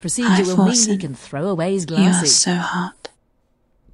Procedure Hi, will mean he can throw away his You are glasses. so hot.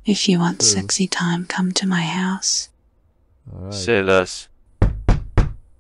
If you want Who? sexy time, come to my house. Alright. Say less.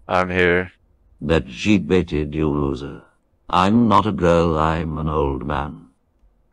I'm here. That she baited, you loser. I'm not a girl, I'm an old man.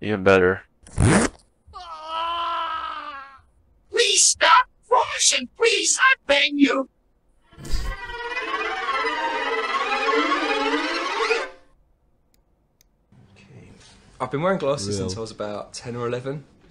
Even better. Ah! Please stop, Forsen. Please, I beg you. I've been wearing glasses Real. since I was about 10 or 11.